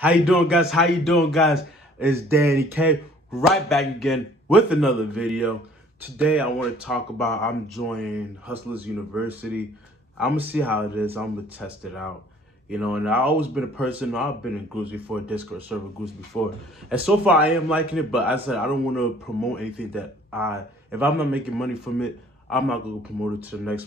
How you doing, guys? How you doing, guys? It's Danny K, right back again with another video. Today, I want to talk about I'm joining Hustlers University. I'm gonna see how it is. I'm gonna test it out. You know, and I've always been a person. I've been in groups before, Discord server groups before, and so far I am liking it. But I said I don't want to promote anything that I, if I'm not making money from it, I'm not gonna promote it to the next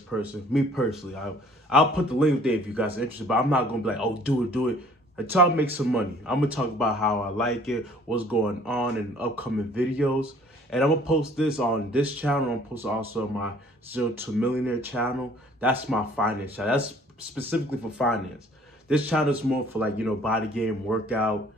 person. Me personally, I I'll put the link there if you guys are interested. But I'm not gonna be like, oh, do it, do it until I make some money. I'm gonna talk about how I like it, what's going on in upcoming videos. And I'm gonna post this on this channel. I'm gonna post also my Zero to Millionaire channel. That's my finance channel. That's specifically for finance. This channel is more for like, you know, body game, workout,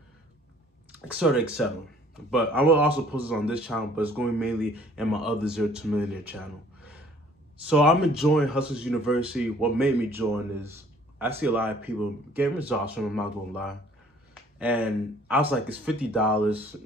etc. etc. But I will also post this on this channel, but it's going mainly in my other Zero to Millionaire channel. So I'm enjoying Hustlers University. What made me join is I see a lot of people getting results from I'm not gonna lie. And I was like, it's fifty dollars.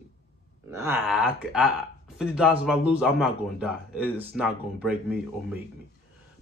Nah, I, I, fifty dollars if I lose, I'm not gonna die. It's not gonna break me or make me.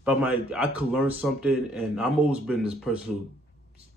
But my I could learn something, and I'm always been this person who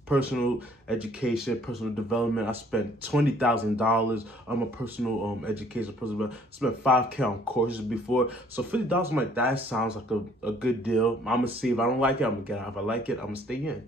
personal education, personal development. I spent twenty thousand dollars on my personal um education, personal. Spent five k on courses before, so fifty dollars. like that sounds like a, a good deal. I'm gonna see if I don't like it, I'm gonna get out. If I like it, I'm gonna stay in.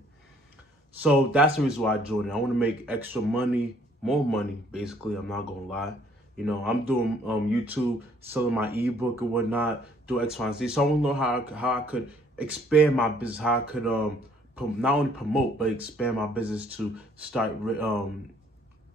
So that's the reason why I joined it. I want to make extra money, more money. Basically, I'm not gonna lie. You know, I'm doing um YouTube, selling my ebook and whatnot, do X, Y, and Z. So I want to know how how I could expand my business, how I could um not only promote but expand my business to start um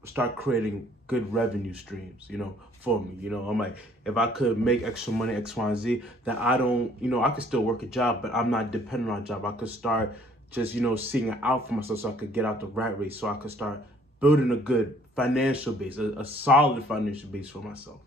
start creating good revenue streams you know for me you know. I'm like if i could make extra money x y and z then i don't you know i could still work a job but i'm not dependent on a job. I could start just you know seeing it out for myself so i could get out the rat race so i could start building a good financial base a, a solid financial base for myself.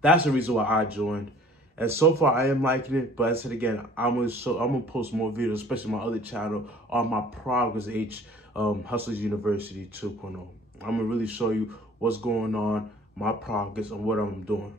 That's the reason why i joined and so far, I am liking it. But I said again, I'm gonna show, I'm gonna post more videos, especially my other channel on my progress H um, Hustlers University 2.0. I'm gonna really show you what's going on, my progress, and what I'm doing.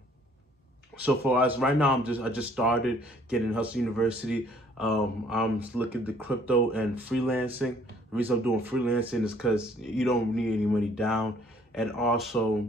So for us, right now, I'm just I just started getting Hustle University. Um, I'm looking at the crypto and freelancing. The reason I'm doing freelancing is because you don't need any money down, and also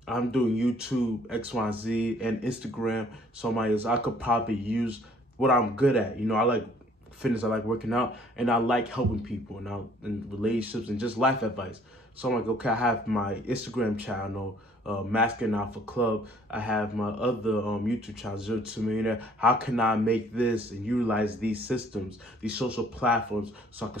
I'm doing YouTube, XYZ, and Instagram. So my is I could probably use what I'm good at. You know, I like fitness, I like working out, and I like helping people and, I, and relationships and just life advice. So I'm like, okay, I have my Instagram channel, uh, Masculine Alpha Club. I have my other um, YouTube channel, Zero to Millionaire. How can I make this and utilize these systems, these social platforms, so I can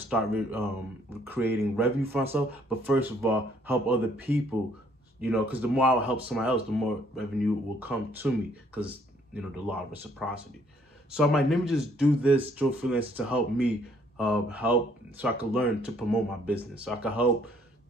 start re um, creating revenue for myself? But first of all, help other people you know, because the more I help somebody else, the more revenue will come to me because, you know, the law of reciprocity. So I'm like, let me just do this Joe freelance to help me uh, help so I can learn to promote my business. So I can help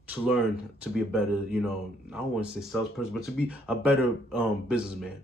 to learn to be a better, you know, I don't want to say salesperson, but to be a better um, businessman.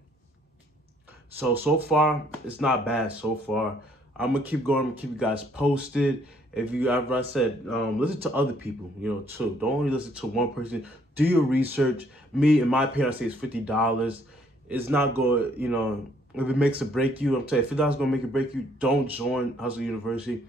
So, so far, it's not bad so far. I'm going to keep going. I'm going to keep you guys posted. If you ever, I said, um, listen to other people, you know, too. Don't only listen to one person do your research. Me, in my opinion, I say it's fifty dollars. It's not going, you know, if it makes a break you, I'm telling you, fifty dollars gonna make it break you. Don't join Hustle University.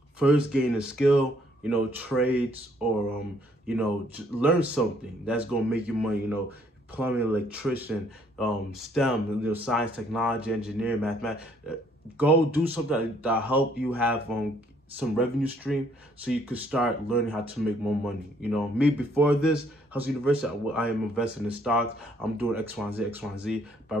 First, gain a skill, you know, trades or um, you know, learn something that's gonna make you money. You know, plumbing, electrician, um, STEM, you know, science, technology, engineering, mathematics. Uh, go do something that help you have um some revenue stream so you could start learning how to make more money. You know, me before this, Hustle University, I, I am investing in stocks. I'm doing X, Y, Z, X, Y, Z. But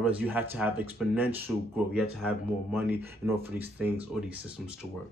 whereas you have to have exponential growth. You have to have more money in order for these things or these systems to work.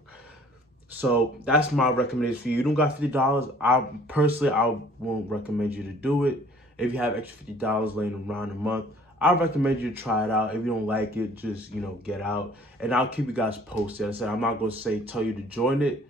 So that's my recommendation for you. You don't got fifty dollars. I personally I won't recommend you to do it. If you have extra fifty dollars laying around a month, I recommend you try it out. If you don't like it, just you know get out, and I'll keep you guys posted. I said I'm not gonna say tell you to join it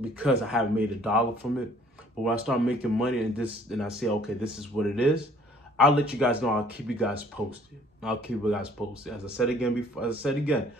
because I haven't made a dollar from it. But when I start making money and this, and I say okay, this is what it is. I'll let you guys know. I'll keep you guys posted. I'll keep you guys posted. As I said again before, as I said again,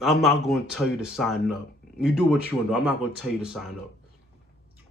I'm not going to tell you to sign up. You do what you want to do. I'm not going to tell you to sign up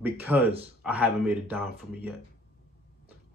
because I haven't made a dime for me yet.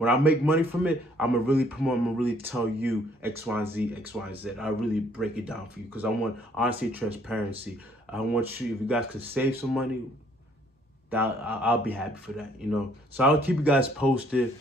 When I make money from it, I'm gonna really promote, I'm gonna really tell you X, Y, Z, X, Y, Z. I really break it down for you because I want honesty, transparency. I want you, if you guys could save some money, that I'll, be happy for that, you know. So I'll keep you guys posted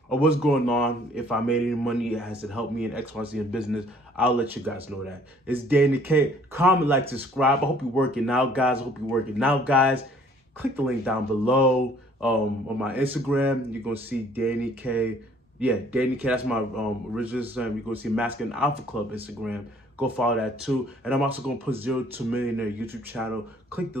of what's going on. If I made any money, has it helped me in XYZ in business? I'll let you guys know that. It's Danny K. Comment, like, subscribe. I hope you're working out, guys. I hope you're working out, guys. Click the link down below um, on my Instagram. You're to see Danny K. Yeah, Danny K. That's my um, original Instagram. You're to see Masculine Alpha Club Instagram. Go follow that too. And I'm also to put Zero to Millionaire YouTube channel. Click the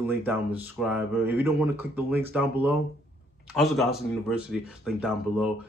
link down subscribe. If you don't want to click the links down below, also got Hustle University link down below.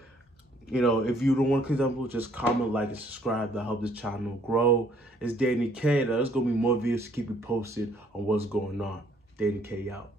You know, if you don't want to click down below, just comment, like, and subscribe. to help this channel grow. It's Danny K. There's going to be more videos to keep you posted on what's going on. Danny K out.